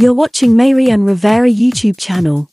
You're watching Mayrian Rivera YouTube channel.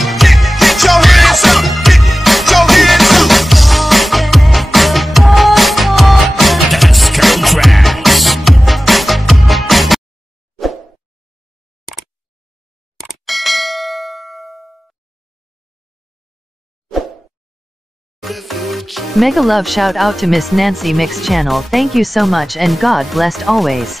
Mega love shout out to Miss Nancy Mix channel. Thank you so much and God blessed always.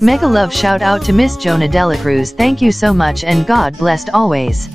Mega love shout out to Miss Jonah Delacruz. Thank you so much and God blessed always.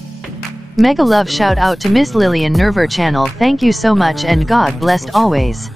Mega love shout out to Miss Lillian Nerver channel. Thank you so much and God blessed always.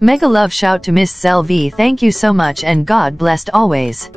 Mega love shout to Miss V. Thank you so much and God blessed always.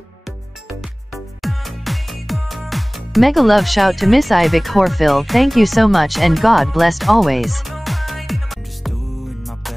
Mega love shout to Miss Ivic Horfill. Thank you so much and God blessed always.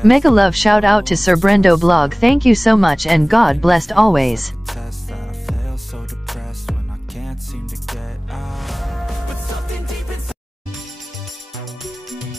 Mega love shout out to Sir Brendo blog. Thank you so much and God blessed always.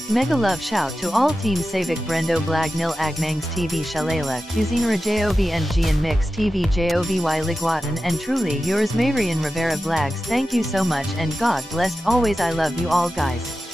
Mega love shout to all team Savic Brendo Blag Nil Agmangs TV Shalala Cuisine JOV and Mix TV JOVY Ligwatan and truly yours Mayrian Rivera Blags thank you so much and God blessed always I love you all guys.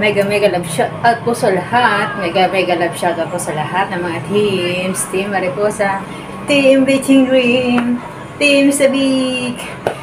Mega mega love shout out po sa lahat. Mega mega love shout out po sa lahat ng mga teams. Team Mariposa, Team Reaching Dream, Team Sabik, sa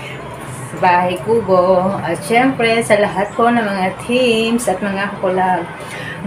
Bahay Kubo, at syempre sa lahat po ng mga teams at mga kakulag.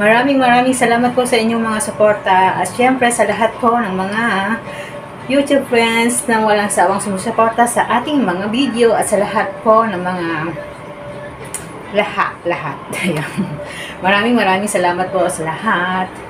Maraming maraming salamat po sa inyong mga suporta at syempre sa lahat po ng mga YouTube friends na walang sawang sumusuporta sa ating mga video at sa lahat po ng mga lahat, lahat. Maraming maraming salamat po sa lahat.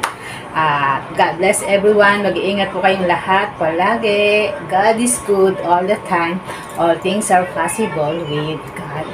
At God bless everyone. Mag-iingat po kayong lahat palagi. God is good all the time. All things are possible with God.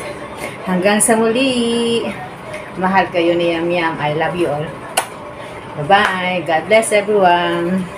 Hanggang sa muli. Mahal kayo ni Yam Yam. I love you all. Bye-bye. God bless everyone.